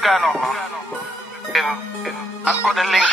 going on, man? I've got the links,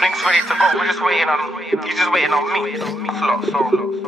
links ready to go. We're just waiting on, you're just waiting on me. Slot, so.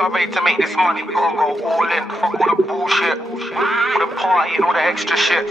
We're ready to make this money. We gotta go all in. Fuck all the bullshit, all the party and all the extra shit.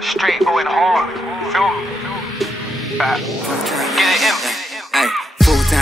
Straight going hard. Feel me? Back. Get it in.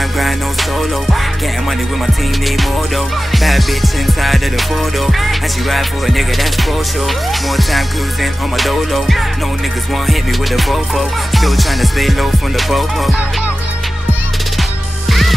Time grind, no solo. Getting money with my team, need more though. Bad bitch inside of the photo. And she ride for a nigga, that's for sure. More time cruising on my dolo. No niggas won't hit me with a Volvo. Still trying to stay low from the popo.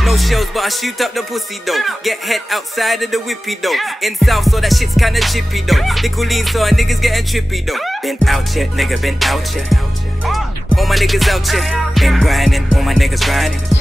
No shows, but I shoot up the pussy though. Get head outside of the whippy though. In south, so that shit's kinda chippy though. Nickel lean, so a niggas getting trippy though. Been out yet, nigga, been out yet. All my niggas out here, been grinding, all my niggas grinding.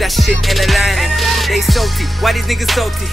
That shit in the lining, they salty, why these niggas salty?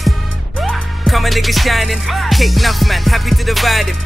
Come my niggas shining, cake enough man, happy to divide him.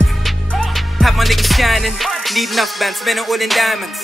Have my niggas shining, need enough man, spend it all in diamonds.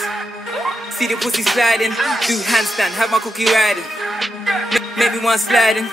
See the pussy sliding, do handstand, have my cookie riding. Maybe one sliding.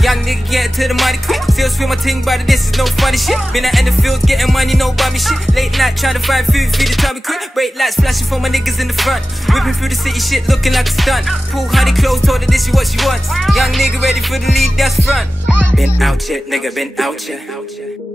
Young nigga getting to the money quick. Sales feel my ting, but this is no funny shit. Been out in the field getting money, no buy shit. Late night trying to find food, feed the tummy quick. Brake lights flashing for my niggas in the front. Whipping through the city shit, looking like a stunt. Pull honey clothes, told her this is what she wants. Young nigga ready for the lead, that's front. Been out yet, nigga, been out yet.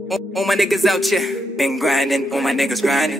All, all my niggas out here. Been grinding, all my niggas grinding.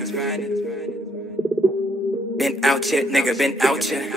Been out yet, nigga, been out yet.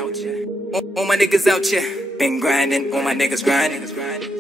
All, all my niggas out here. Been grinding, all my niggas grinding.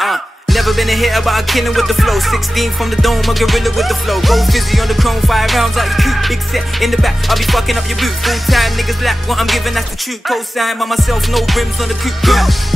Uh, never been a hitter, but I killin' with the flow. 16 from the dome, a gorilla with the flow. Go fizzy on the chrome, five rounds out your coop. Big set in the back, I'll be fucking up your boot. Full time niggas lack what I'm giving, that's the truth. Co-sign by myself, no rims on the coupe.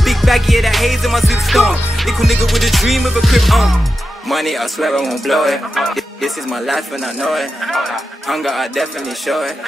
Big baggy, yeah, that haze in my zoot storm. Nickel nigga with a dream of a crib on. Money, I swear I won't blow it. This is my life and I know it. Hunger, I definitely show it.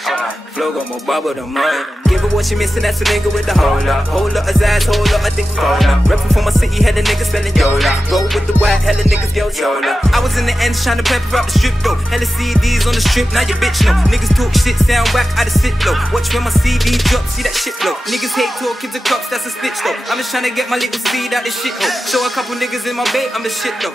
Flow got more bubble than mud. Give her what she missing, that's a nigga with the whole lot. Whole lot of ass, whole lot of dick roller. Reppin' for my city, hella niggas spelling Yola. Roll with the white, hella niggas yell Yola. I was in the ends trying to pepper up the strip though. Hella CDs on the strip, now your bitch know. Niggas talk shit, sound whack, I just sit low. Watch when my CD drop, see that shit blow. Niggas hate talking to cops, that's a stitch though. I'm just trying to get my little speed out this shit though. Show a couple niggas in my bait, I'm the shit though.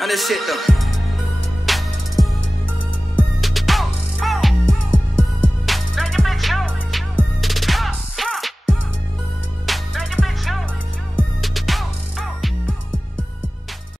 I'm the shit though.